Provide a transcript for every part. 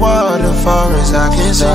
Water, far as I can see.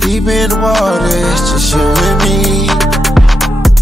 Deep in the water, it's just you and me.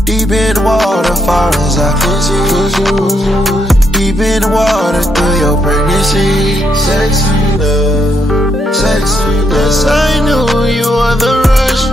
Deep in the water, far as I can see. Deep in the water, through your pregnancy. Sexy love, sexy love. Yes, I knew you were the rush.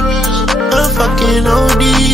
I'm fucking ODS,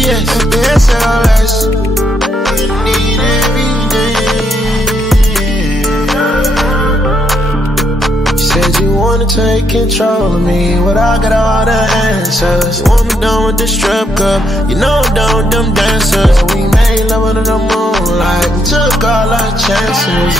take control of me, but I got all the answers. You want me done with the strip club, you know I'm done with them dancers. We made love under the moonlight, we took all our chances.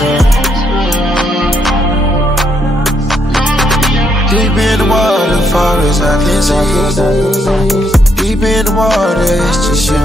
Deep in the water, far as I can see. Deep in the water, it's just you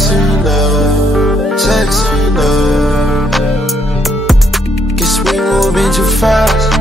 Sexy love, sexy love. Guess we moving too fast.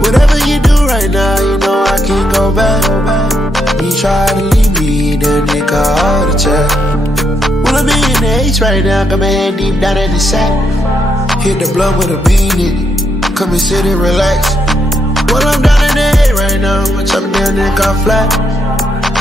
Whatever you do right now, you know I can't go back. You try to leave me, then nigga heart attack. Well, I'm in the H right now, got my hand deep down in the sack. Hit the blunt with a bean in it. Come and sit and relax. Well, I'm down in the A right now, I'm chopping down and got flat.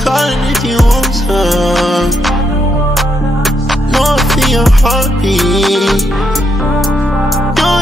Calling if you want some.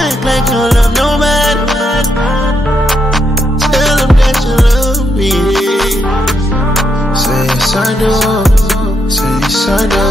Act like you love nobody. That you love me. Say yes, I do. Say yes, I do.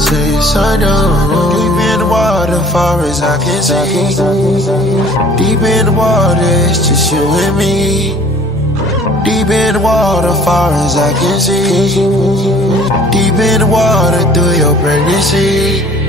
Say yes, I do. Deep in the water, far as I can see. Deep in the water, it's just you and me. Deep in the water, far as I can see. Deep in the water, through your pregnancy.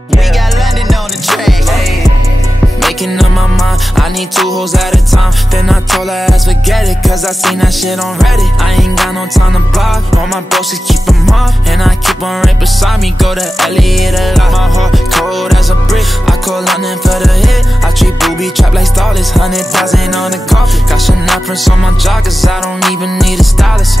I need two hoes at a time. Then I told her ass forget it, cause I seen that shit on Reddit. I ain't got no time to block, all my bros just keep them off. And I keep on right beside me, go to Elliot a lot. My heart cold as a brick, I call London for the hit. I treat booby trap like stylist, hundred thousand on the carpet. Got Chanel prints on my joggers, I don't even need a stylist.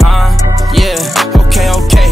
Huh? Yeah, okay, okay.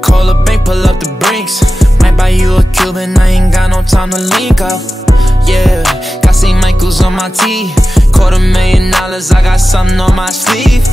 Call a bank, pull up the brinks. Might buy you a Cuban, I ain't got no time to link up. Yeah, got St. Michael's on my tee. Quarter million dollars, I got something on my sleeve.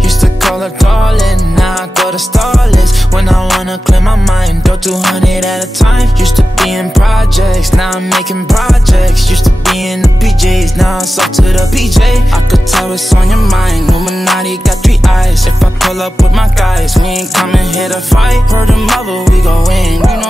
Used to call her darling, now I go to starless. When I wanna clear my mind, do 200 at a time. Used to be in projects, now I'm making projects. Used to be in the PJs, now it's up to the PJ. I could tell what's on your mind. Illuminati got three eyes. If I pull up with my guys, we ain't coming here to fight. Heard the mother, we go in. You know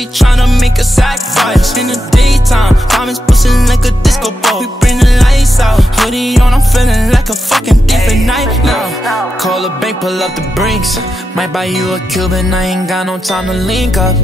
she tryna make a sacrifice. In the daytime, diamonds busting like a disco ball. We bring the lights out. Hoodie on, I'm feeling like a fucking thief at night now. Call a bank, pull up the brinks. Might buy you a Cuban, I ain't got no time to link up.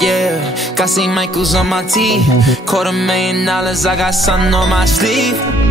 Yeah, got St. Michael's on my tee. Quarter million dollars, I got something on my sleeve.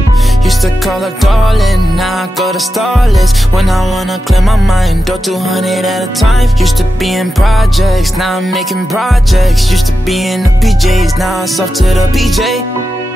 Used to call her darling, now I go to starless. When I wanna clear my mind, do 200 at a time. Used to be in projects, now I'm making projects. Used to be in the PJs, now it's off to the PJ.